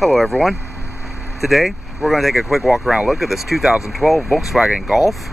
Hello everyone. Today we're going to take a quick walk around look at this 2012 Volkswagen Golf.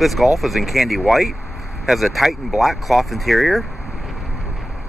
This Golf is in candy white, has a Titan black cloth interior.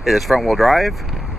It is front wheel drive,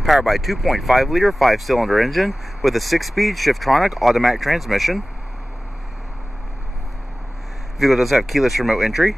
powered by 2.5 liter 5 cylinder engine with a 6 speed Shiftronic automatic transmission. The vehicle does have keyless remote entry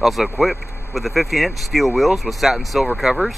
Also equipped with the 15 inch steel wheels with satin silver covers.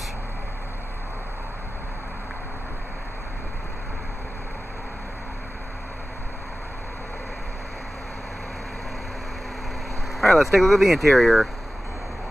Alright, let's take a look at the interior.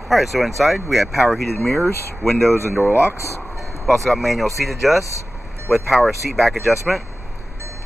Alright, so inside we have power heated mirrors, windows, and door locks. We've also got manual seat adjust with power seat back adjustment,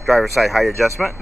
driver side height adjustment,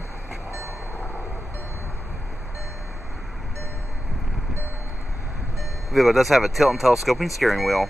vehicle does have a tilt and telescoping steering wheel.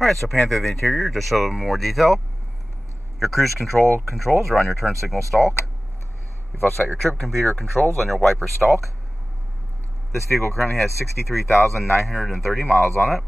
Alright, so pan through the interior, just show them more detail. Your cruise control controls are on your turn signal stalk. You've also got your trip computer controls on your wiper stalk. This vehicle currently has 63,930 miles on it.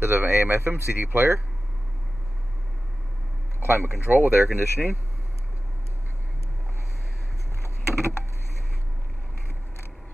Does have an AM FM CD player. Climate control with air conditioning.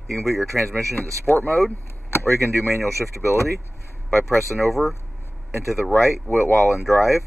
You can put your transmission into sport mode, or you can do manual shiftability by pressing over and to the right while in drive.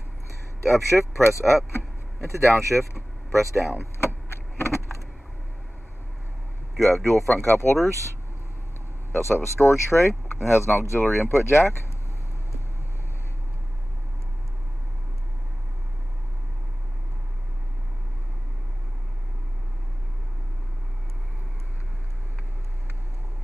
To upshift, press up, and to downshift, press down. You have dual front cup holders. You also have a storage tray and has an auxiliary input jack.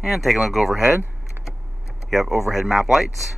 And take a look overhead, you have overhead map lights.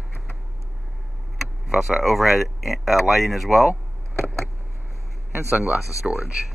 You've also overhead uh, lighting as well, and sunglasses storage.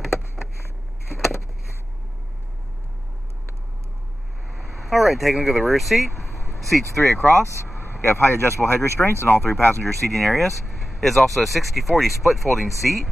Alright, taking a look at the rear seat. Seats three across. You have height adjustable head restraints in all three passenger seating areas. It is also a 60-40 split folding seat.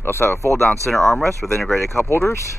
You also have a fold down center armrest with integrated cup holders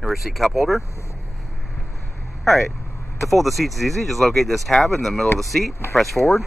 rear seat cup holder. All right, to fold the seats is easy. Just locate this tab in the middle of the seat, press forward.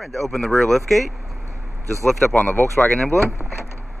Alright, to open the rear lift gate, just lift up on the Volkswagen emblem,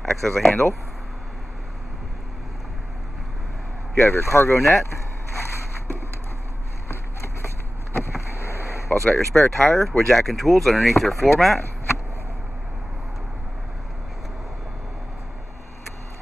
acts as a handle. You have your cargo net. Also got your spare tire with jack and tools underneath your floor mat.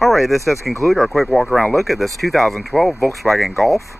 Alright, this does conclude our quick walk around look at this 2012 Volkswagen Golf.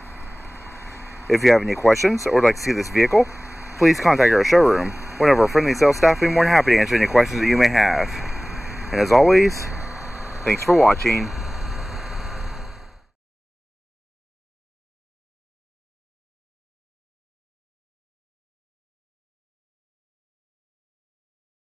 If you have any questions or would like to see this vehicle, please contact our showroom. One of our friendly sales staff will be more than happy to answer any questions that you may have. And as always, thanks for watching.